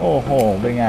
โอ้โห เป็นไง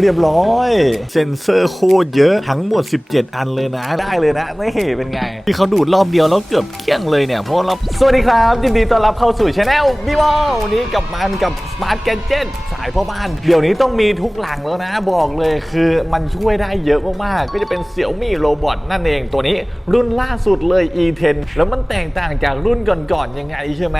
เรียบร้อย เซนเซอร์โคตรเยอะทั้งหมด 17 อันเลยนะ ได้เลยนะนี่เห่เป็นไง ที่เขาดูดรอบเดียวแล้วเกือบเกลี้ยงเลยเนี่ยเพราะว่าเราสวัสดีครับยินดีต้อนรับเข้าสู่ช anel บีวอลวันนี้กับมันกับ Smart Gadget สายพ่อบ้าน เดี๋ยวนี้ต้องมีทุกหลังแล้วนะ บอกเลยคือมันช่วยได้เยอะมากๆก็จะเป็นเสี่ยวมี่โรบอทนั่นเองตัวนี้ รุ่นล่าสุดเลย E10 แล้วมันแตกต่างจากรุ่นก่อนๆยังไงใช่ไหม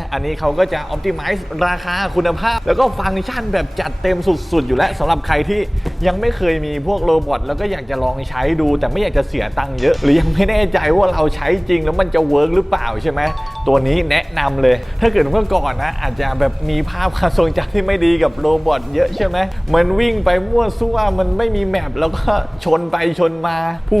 อันนี้เขาก็จะ optimize ราคาคุณภาพ แล้วก็ฟังก์ชันแบบจัดเต็มสุดๆอยู่แล้วสำหรับใครที่ยังไม่เคยมีพวกโรบอทแล้วก็อยากจะลองใช้ดู แต่ไม่อยากจะเสียตังค์เยอะ หรือยังไม่แน่ใจว่าเราใช้จริงแล้วมันจะเวิร์กหรือเปล่าใช่ไหมตัวนี้แนะนำเลย ถ้าเกิดเมื่อก่อนนะ อาจจะแบบมีภาพความทรงจำที่ไม่ดีกับโรบอทเยอะใช่ไหมมันวิ่งไปมั่วซั่วมันไม่มีแมปแล้วก็ชนไปชนมาผู้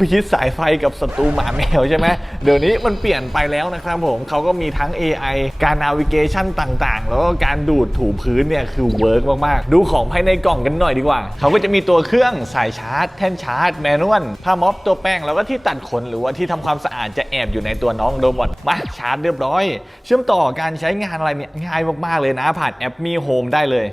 พิชิตสายไฟกับศัตรูหมาแมวใช่ไหมเดี๋ยวนี้มันเปลี่ยนไปแล้วนะครับผมเขาก็มีทั้ง AI การ navigation ต่างๆ แล้วก็การดูดถูพื้นเนี่ยคือเวิร์กมากๆ ดูของภายในกล่องกันหน่อยดีกว่า เขาก็จะมีตัวเครื่องสายชาร์จ แท่นชาร์จ แมนนวลผ้าม็อบตัวแป้งแล้วก็ที่ตัดขนหรือว่าที่ทำความสะอาดจะแอบอยู่ในตัวน้องโรบอทมาชาร์จเรียบร้อย เชื่อมต่อการใช้งานอะไรเนี่ยง่ายมากๆเลยนะ ผ่านแอปมีโฮมได้เลย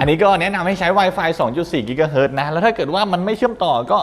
อันนี้ก็แนะนำให้ใช้ Wi-Fi 2.4 GHz นะ แล้วถ้าเกิดว่ามันไม่เชื่อมต่อก็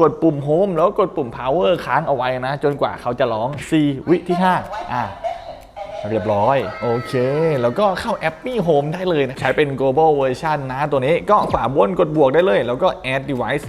กดปุ่มโฮมแล้วกดปุ่ม power ค้างเอาไว้นะ จนกว่าเขาจะร้อง C วิที่ 5 อะ เรียบร้อย โอเค แล้วก็เข้าแอปมี่โฮมได้เลยนะใช้เป็น global version นะตัวนี้ก็ฝาบนกดบวกได้เลย แล้วก็ add device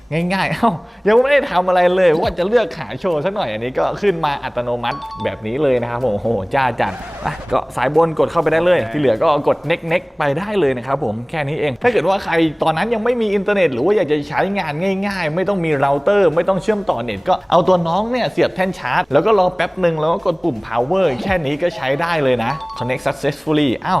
ง่ายๆ เอ้ายังไม่ได้ทำอะไรเลย ว่าจะเลือกขาโชว์สักหน่อยอันนี้ก็ขึ้นมาอัตโนมัติแบบนี้เลยนะครับผมโอ้โหจ้าจัดอะก็สายบนกดเข้าไปได้เลย ที่เหลือก็กด next next ไปได้เลยนะครับผมแค่นี้เอง ถ้าเกิดว่าใครตอนนั้นยังไม่มีอินเทอร์เน็ตหรือว่าอยากจะใช้งานง่าย ๆ ไม่ต้องมีเราเตอร์ ไม่ต้องเชื่อมต่อเน็ตก็เอาตัวน้องเนี่ยเสียบแท่นชาร์จ แล้วก็รอแป๊บหนึ่งแล้วก็กดปุ่ม power แค่นี้ก็ใช้ได้เลยนะ connect successfully อ้าว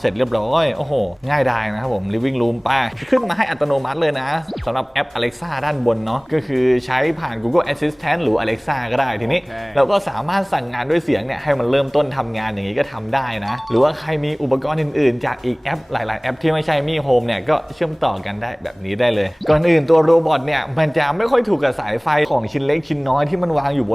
เสร็จเรียบร้อยโอ้โหง่ายดายนะครับผม living room ไปขึ้นมาให้อัตโนมัติเลยนะสำหรับแอป Alexa ด้านบนเนาะก็คือใช้ผ่าน Google Assistant หรือ Alexa ก็ได้ทีนี้โอเคเราก็สามารถสั่งงานด้วยเสียงเนี่ยให้มันเริ่มต้นทำงานอย่างนี้ก็ทำได้นะ หรือว่าใครมีอุปกรณ์อื่นๆ จากอีกแอปหลาย ๆ แอปที่ไม่ใช่มีโฮมเนี่ยก็เชื่อมต่อกันได้แบบนี้ได้เลย ก่อนอื่นตัวโรบอทเนี่ยมันจะไม่ค่อยถูกกับสายไฟของชิ้นเล็กชิ้นน้อยที่มันวางอยู่บ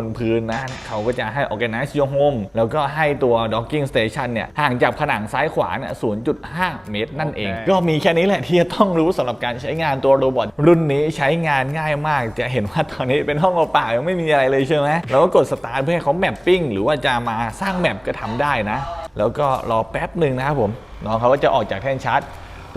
นพื้นนะเขาก็จะให้ organize your home แล้วก็ให้ตัว docking station เนี่ยห่างจากผนังซ้ายขวาเนี่ย0.5 เมตรนั่นเองโอเคก็มีแค่นี้แหละที่จะต้องรู้สำหรับการใช้งานตัวโรบอทรุ่นนี้ใช้งานง่ายมากจะเห็นว่าตอนนี้เป็นห้องเปล่ายังไม่มีอะไรเลยใช่ไหมเราก็กดสตาร์ทเพื่อให้เขาแมปปิ้งหรือว่าจะมาสร้างแมปก็ทำได้นะ แล้วก็รอแป๊บหนึ่งนะครับผมน้องเขาก็จะออกจากแท่นชาร์จ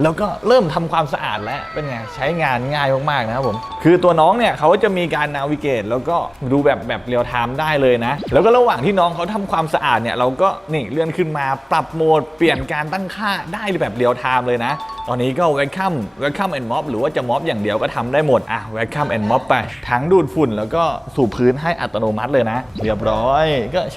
แล้วก็เริ่มทำความสะอาดแล้วเป็นไงใช้งานง่ายมากๆนะครับผม คือตัวน้องเนี่ยเขาก็จะมีการนาวิเกตแล้วก็ดูแบบแบบเรียลไทม์ได้เลยนะ แล้วก็ระหว่างที่น้องเขาทำความสะอาดเนี่ยเราก็นี่เลื่อนขึ้นมาปรับโหมดเปลี่ยนการตั้งค่าได้แบบเรียลไทม์เลยนะ ตอนนี้ก็ welcome welcome and mop หรือว่าจะ mop อย่างเดียวก็ทำได้หมดอะ welcome and mop ไปทั้งดูดฝุ่นแล้วก็สูบพื้นให้อัตโนมัติเลยนะ เรียบร้อย ก็ใ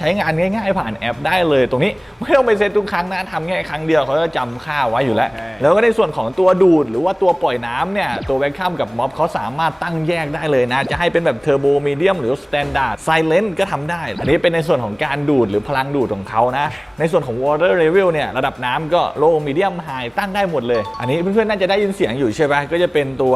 ช้งานง่ายๆผ่านแอปได้เลยตรงนี้ไม่ต้องไปเซตทุกครั้งนะทำแค่ครั้งเดียวเขาจะจำค่าไว้อยู่แล้วใช่แล้วก็ในส่วนของตัวดูดหรือว่าตัวปล่อยน้ำเนี่ยตัวแวคคัมกับม็อบเขาสามารถตั้งแยกได้เลยนะ จะให้เป็นแบบเทอร์โบมีเดียมหรือสแตนดาร์ดไซเลนก็ทำได้ อันนี้เป็นในส่วนของการดูดหรือพลังดูดของเขานะ ในส่วนของ water level เนี่ยระดับน้ำก็ low medium high ตั้งได้หมดเลย อันนี้เพื่อนๆน่าจะได้ยินเสียงอยู่ใช่ไหมก็จะเป็นตัว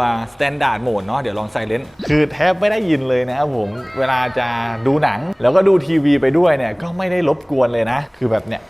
standard mode เนาะเดี๋ยวลองไซเลนคือแทบไม่ได้ยินเลยนะครับผมเวลาจะดูหนัง แล้วก็ดูทีวีไปด้วยเนี่ยก็ไม่ได้รบกวนเลยนะ คือแบบเนี่ย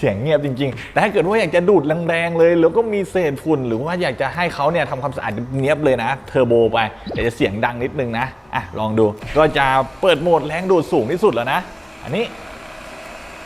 เสียงเงียบจริง ๆ แต่ถ้าเกิดว่าอยากจะดูดแรงๆเลย แล้วก็มีเศษฝุ่น หรือว่าอยากจะให้เขาเนี่ยทำความสะอาดเนียบเลยนะเทอร์โบไปเดี๋ยวจะเสียงดังนิดนึงนะอะลองดู ก็จะเปิดโหมดแรงดูดสูงที่สุดแล้วนะ อันนี้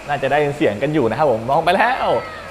น่าจะได้ยินเสียงกันอยู่นะครับผมมองไปแล้ว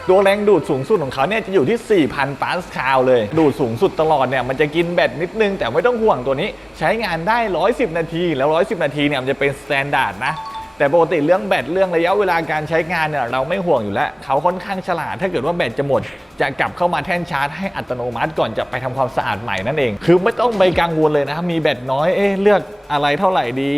ตัวแรงดูดสูงสุดของเขาเนี่ยจะอยู่ที่ 4,000 ปาสคาลเลย ดูดสูงสุดตลอดเนี่ยมันจะกินแบตนิดนึง แต่ไม่ต้องห่วงตัวนี้ ใช้งานได้ 110 นาที แล้ว 110 นาทีเนี่ยมันจะเป็นสแตนดาร์ดนะ แต่ปกติเรื่องแบตเรื่องระยะเวลาการใช้งานเนี่ยเราไม่ห่วงอยู่แล้ว เขาค่อนข้างฉลาด ถ้าเกิดว่าแบตจะหมด จะกลับเข้ามาแท่นชาร์จให้อัตโนมัติก่อนจะไปทำความสะอาดใหม่นั่นเอง คือไม่ต้องไปกังวลเลยนะมีแบตน้อยเอ๊เลือก อะไรเท่าไหร่ดี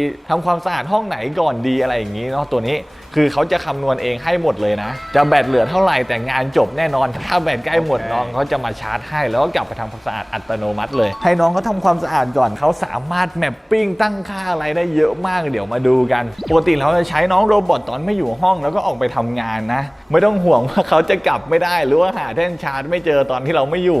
ทำความสะอาดห้องไหนก่อนดีอะไรอย่างนี้เนาะตัวนี้ คือเขาจะคำนวณเองให้หมดเลยนะ จะแบตเหลือเท่าไหร่แต่งานจบแน่นอน ถ้าแบตใกล้หมดน้องเขาจะมาชาร์จให้ แล้วก็กลับไปทำความสะอาดอัตโนมัติเลย ให้น้องเขาทำความสะอาดก่อนเขาสามารถแมปปิ้งตั้งค่าอะไรได้เยอะมากเดี๋ยวมาดูกันปกติเราจะใช้น้องโรบอทตอนไม่อยู่ห้องแล้วก็ออกไปทำงานนะ ไม่ต้องห่วงว่าเขาจะกลับไม่ได้หรือว่าหาแท่นชาร์จไม่เจอตอนที่เราไม่อยู่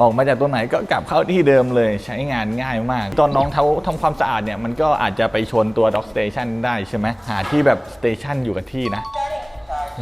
ออกมาจากตัวไหนก็กลับเข้าที่เดิมเลยใช้งานง่ายมาก ตอนน้องเขาทำความสะอาดเนี่ยมันก็อาจจะไปชนตัวด็อกสเตชันได้ใช่ไหมหาที่แบบสเตชันอยู่กับที่นะ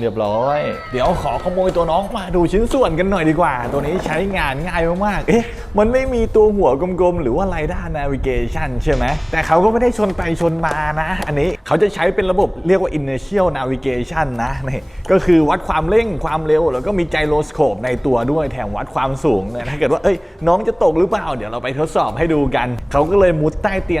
เรียบร้อย เดี๋ยวขอขโมยตัวน้องมาดูชิ้นส่วนกันหน่อยดีกว่า ตัวนี้ใช้งานง่ายมากๆเอ๊ะ มันไม่มีตัวหัวกลมๆ หรือว่าไรด้านาวิเกชันใช่ไหม แต่เขาก็ไม่ได้ชนไปชนมานะ อันนี้เขาจะใช้เป็นระบบเรียกว่า inertial navigation นะนี่ก็คือวัดความเร่งความเร็ว แล้วก็มีไจโรสโคปในตัวด้วยแถมวัดความสูงนี่ยถ้าเกิดว่าเอ้ยน้องจะตกหรือเปล่า เดี๋ยวเราไปทดสอบให้ดูกัน เขาก็เลยมุดใต้เตีย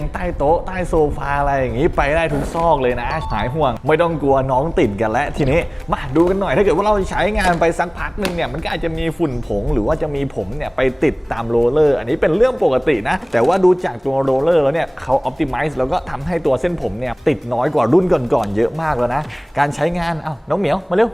งใต้โต๊ะใต้โซฟาอะไรอย่างนี้ไปได้ทุกซอกเลยนะหายห่วง ไม่ต้องกลัวน้องติดกันแล้วทีนี้มาดูกันหน่อยถ้าเกิดว่าเราใช้งานไปสักพักหนึ่งเนี่ยมันก็อาจจะมีฝุ่นผงหรือว่าจะมีผมเนี่ยไปติดตามโรลเลอร์อันนี้เป็นเรื่องปกตินะ แต่ว่าดูจากตัวโรเลอร์แล้วเนี่ยเขาอ p ติ m i z e แล้วก็ทำให้ตัวเส้นผมเนี่ยติดน้อยกว่ารุ่นก่อนๆเยอะมากแล้วนะ การใช้งานเอ้าน้องเหมียวมาเร็ว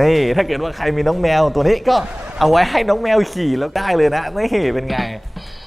นี่ถ้าเกิดว่าใครมีน้องแมวตัวนี้ก็เอาไว้ให้น้องแมวขี่แล้วได้เลยนะนี่เป็นไง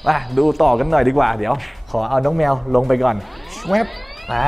มาดูต่อกันหน่อยดีกว่าเดี๋ยว ขอเอาน้องแมวลงไปก่อนเว็บอ่า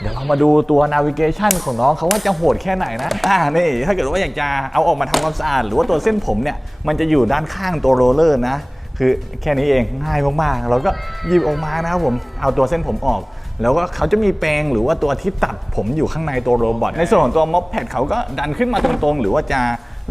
เดี๋ยวเรามาดูตัว navigation ของน้องเขาว่าจะโหดแค่ไหนนะ อ่า นี่ ถ้าเกิดว่าอยากจะเอาออกมาทำความสะอาด หรือว่าตัวเส้นผมเนี่ย มันจะอยู่ด้านข้างตัวโรเลอร์นะ คือแค่นี้เองง่ายมากๆเราก็หยิบออกมานะครับผมเอาตัวเส้นผมออก แล้วก็เขาจะมีแปรงหรือว่าตัวที่ตัดผมอยู่ข้างในตัวโรบอทในส่วนของตัวม็อบแพดเขาก็ดันขึ้นมาตรงๆ หรือว่าจะ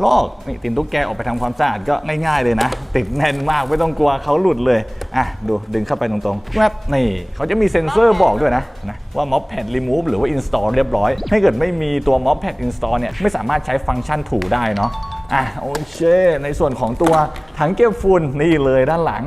ลอกนี่ตินตุ๊กแกออกไปทำความสะอาดก็ง่ายๆเลยนะ ติดแน่นมากไม่ต้องกลัวเขาหลุดเลยอะดูดึงเข้าไปตรงๆแวบนี่เขาจะมีเซ็นเซอร์บอกด้วยนะนะว่าม็อบแพดรีมูฟหรือว่าอินสตอลเรียบร้อย ถ้าเกิดไม่มีตัวม็อบแพดอินสตอลเนี่ยไม่สามารถใช้ฟังก์ชันถูได้เนาะ อะโอเค ในส่วนของตัวถังเก็บฝุ่นนี่เลยด้านหลัง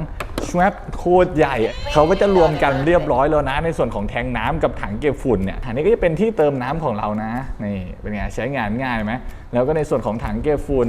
ชวบโคตรใหญ่ เขาก็จะรวมกันเรียบร้อยแล้วนะ ในส่วนของแทงน้ำกับถังเก็บฝุ่นเนี่ยอันนี้ก็จะเป็นที่เติมน้ำของเรานะ นี่เป็นไงใช้งานง่ายไหมแล้วก็ในส่วนของถังเก็บฝุ่น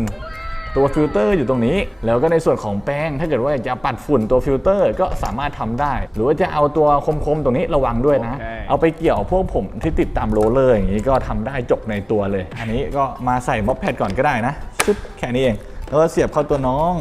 ตัวฟิลเตอร์อยู่ตรงนี้ แล้วก็ในส่วนของแป้ง ถ้าเกิดว่าอยากจะปัดฝุ่นตัวฟิลเตอร์ก็สามารถทำได้ หรือว่าจะเอาตัวคมๆ ตรงนี้ระวังด้วยนะโอเคเอาไปเกี่ยวพวกผมที่ติดตามโรลเลอร์อย่างนี้ก็ทำได้จบในตัวเลย อันนี้ก็มาใส่ม็อบแพดก่อนก็ได้นะ ชึบแค่นี้เอง แล้วก็เสียบเข้าตัวน้อง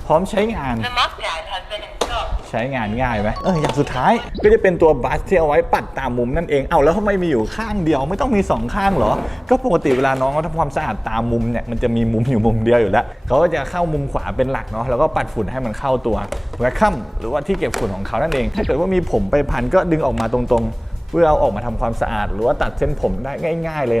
พร้อมใช้งาน The mop pad has been installed. ใช้งานง่ายไหมเอออย่างสุดท้ายก็จะเป็นตัวบัสที่เอาไว้ปัดตามมุมนั่นเอง เอาแล้วทำไมมีอยู่ข้างเดียวไม่ต้องมีสองข้างเหรอ ก็ปกติเวลาน้องเขาทำความสะอาดตามมุมเนี่ยมันจะมีมุมอยู่มุมเดียวอยู่แล้วเขาก็จะเข้ามุมขวาเป็นหลักเนาะแล้วก็ปัดฝุ่นให้มันเข้าตัวแวคคัมหรือว่าที่เก็บฝุ่นของเขานั่นเอง ถ้าเกิดว่ามีผมไปพันก็ดึงออกมาตรงๆ เพื่อเอาออกมาทำความสะอาด หรือว่าตัดเส้นผมได้ง่าย ๆ เลย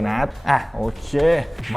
นะอะโอเค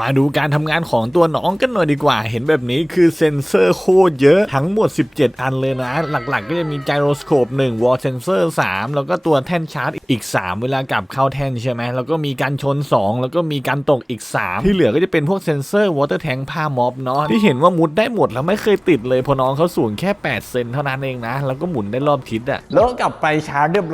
มาดูการทำงานของตัวน้องกันหน่อยดีกว่า เห็นแบบนี้คือเซ็นเซอร์โคตรเยอะทั้งหมด 17 อันเลยนะ หลักๆ ก็จะมีไจโรสโคป1วอลเซนเซอร์3แล้วก็ตัวแท่นชาร์จอีก 3 เวลากลับเข้าแท่นใช่ไหมแล้วก็มีการชน 2 แล้วก็มีการตกอีก 3 ที่เหลือก็จะเป็นพวกเซนเซอร์วอเตอร์แทงผ้าม็อบเนาะที่เห็นว่ามุดได้หมดแล้วไม่เคยติดเลยพราะน้องเขาสูงแค่ 8 เซนเท่านั้นเองนะ แล้วก็หมุนได้รอบทิศอะแล้วกลับไปชาร์จเรียบ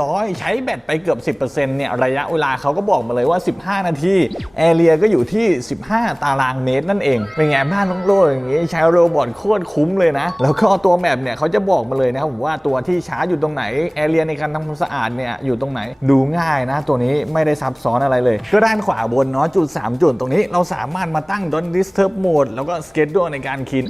ร้อย ใช้แบตไปเกือบ10%เนี่ยระยะเวลาเขาก็บอกมาเลยว่า 15 นาทีแอเรียก็อยู่ที่ 15 ตารางเมตรนั่นเอง เป็นไงบ้านน้องโลดอย่างงี้ใช้โรบอทโคตรคุ้มเลยนะ แล้วก็ตัวแมปเนี่ยเขาจะบอกมาเลยนะครับผมว่าตัวที่ช้าอยู่ตรงไหนแอเรียในการทำความสะอาดเนี่ยอยู่ตรงไหนดูง่ายนะ ตัวนี้ไม่ได้ซับซ้อนอะไรเลย ก็ด้านขวาบนเนาะจุด 3 จุดตรงนี้เราสามารถมาตั้ง Don't Disturb Mode แล้วก็ Schedule ในการ Clean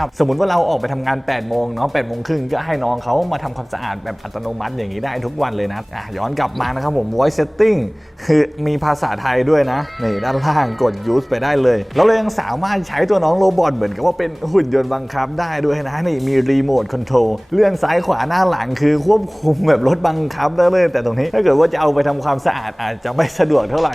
Up สมมติว่าเราออกไปทำงาน 8 โมงเนาะ8โมงครึ่งก็ให้น้องเขามาทำความสะอาดแบบอัตโนมัติอย่างนี้ได้ทุกวันเลยนะอะย้อนกลับมานะครับผม Voice Setting คือมีภาษาไทยด้วยนะนี่ด้านล่างกด Use ไปได้เลย แล้วเรายังสามารถใช้ตัวน้องโรบอทเหมือนกับว่าเป็นหุ่นยนต์บังคับได้ด้วยนะนี่มีรีโมทคอนโทรลเลื่อนซ้ายขวาหน้าหลังคือควบคุมแบบรถบังคับได้เลย แต่ตรงนี้ถ้าเกิดว่าจะเอาไปทำความสะอาดอาจจะไม่สะดวกเท่าไหร่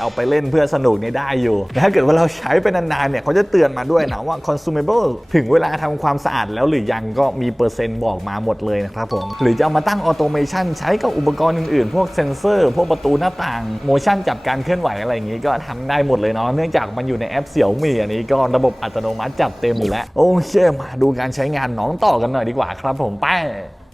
เอาไปเล่นเพื่อสนุกนี่ได้อยู่แต่ถ้าเกิดว่าเราใช้ไปนานๆเนี่ยเขาจะเตือนมาด้วยนะว่า consumable ถึงเวลาทำความสะอาดแล้วหรือยังก็มีเปอร์เซ็นต์บอกมาหมดเลยนะครับผมหรือจะเอามาตั้งออโตเมชันใช้กับอุปกรณ์อื่นๆ พวกเซนเซอร์ พวกประตููหน้าต่างโมชั่นจับการเคลื่อนไหวอะไรอย่างนี้ก็ทำได้หมดเลยเนาะเนื่องจากมันอยู่ในแอปเสี่ยวมี่อันนี้ก็ระบบอัตโนมัติจับเต็มอยู่แล้วโอเคมาดูการใช้งานน้องต่อกันหน่อยดีกว่าครับผมไป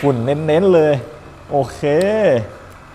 ฝุ่นเน้นๆเลย โอเค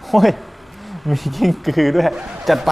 โอ้ยมีกิ้งกือด้วย จัดไป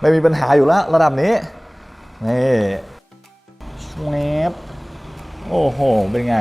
ไม่มีปัญหาอยู่แล้วระดับนี้นี่ชวบโอ้โห เป็นไง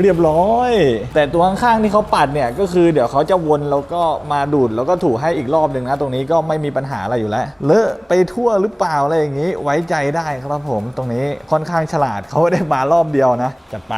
เรียบร้อย แต่ตัวข้างๆที่เขาปัดเนี่ยก็คือเดี๋ยวเขาจะวนแล้วก็มาดูดแล้วก็ถูให้อีกรอบหนึ่งนะ ตรงนี้ก็ไม่มีปัญหาอะไรอยู่แล้ว เลอะไปทั่วหรือเปล่าอะไรอย่างนี้ ไว้ใจได้ครับผมตรงนี้ค่อนข้างฉลาดเขาไม่ได้มารอบเดียวนะ จัดไป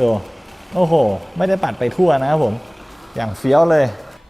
ดูโอ้โห ไม่ได้ปัดไปทั่วนะครับผม อย่างเฟี้ยวเลย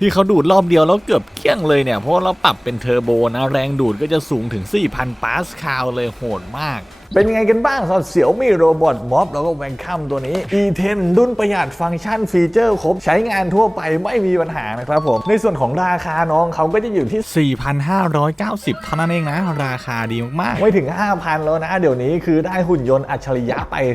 ที่เขาดูดรอบเดียวแล้วเกือบเกี้ยงเลยเนี่ย เพราะเราปรับเป็นเทอร์โบนะ แรงดูดก็จะสูงถึง 4,000 ปาสคาลเลยโหดมากเป็นยังไงกันบ้างสำหรับเสี่ยวมี่โรบอทม็อบแล้วก็แวงคัมตัวนี้ E10 รุ่นประหยัดฟังก์ชันฟีเจอร์ครบ ใช้งานทั่วไปไม่มีปัญหานะครับผม ในส่วนของราคาน้องเขาก็จะอยู่ที่ 4,590 เท่านั้นเองนะ ราคาดีมากๆ ไม่ถึง 5,000 แล้วนะ เดี๋ยวนี้คือได้หุ่นยนต์อัจฉริยะไป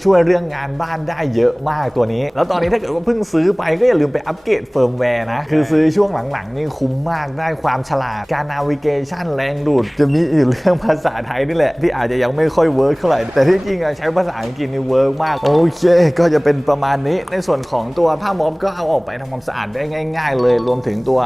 ช่วยเรื่องงานบ้านได้เยอะมากตัวนี้ แล้วตอนนี้ถ้าเกิดว่าเพิ่งซื้อไปก็อย่าลืมไปอัปเกรดเฟิร์มแวร์นะคือซื้อช่วงหลังๆนี่คุ้มมากได้ความฉลาดการนาวิเกชันแรงดูดจะมีอีกเรื่องภาษาไทยนี่แหละที่อาจจะยังไม่ค่อยเวิร์กเท่าไหร่ แต่ที่จริงอะใช้ภาษาอังกฤษนี่เวิร์กมาก โอเค ก็จะเป็นประมาณนี้ ในส่วนของตัวผ้าม็อบก็เอาออกไปทำความสะอาดได้ง่าย ๆ เลย รวมถึงตัว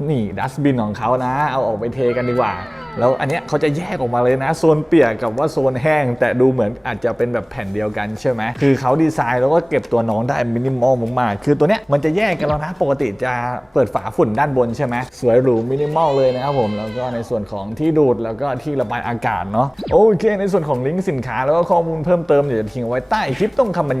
นี่ดัสบินของเขานะ เอาออกไปเทกันดีกว่า แล้วอันเนี้ยเขาจะแยกออกมาเลยนะ โซนเปียกกับว่าโซนแห้ง แต่ดูเหมือนอาจจะเป็นแบบแผ่นเดียวกันใช่ไหมคือเขาดีไซน์แล้วก็เก็บตัวน้องได้มินิมอลมากๆคือตัวเนี้ยมันจะแยกกันแล้วนะปกติจะเปิดฝาฝุ่นด้านบนใช่ไหมสวยหรูมินิมอลเลยนะครับผมแล้วก็ในส่วนของที่ดูดแล้วก็ที่ระบายอากาศเนาะโอเค ในส่วนของลิงก์สินค้าแล้วก็ข้อมูลเพิ่มเติมเดี๋ยวจะทิ้งเอาไว้ใต้คลิปต้องคำบรร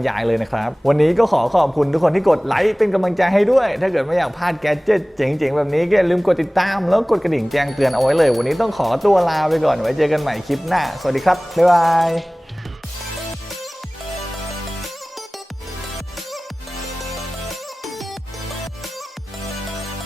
ยายเลยนะครับ วันนี้ก็ขอขอบคุณทุกคนที่กดไลค์เป็นกำลังใจให้ด้วย ถ้าเกิดไม่อยากพลาดแกจิตเจ๋งๆแบบนี้ก็อย่าลืมกดติดตาม แล้วกดกระดิ่งแจ้งเตือนเอาไว้เลย วันนี้ต้องขอตัวลาไปก่อนไว้เจอกันใหม่คลิปหน้า สวัสดีครับ บ๊ายบาย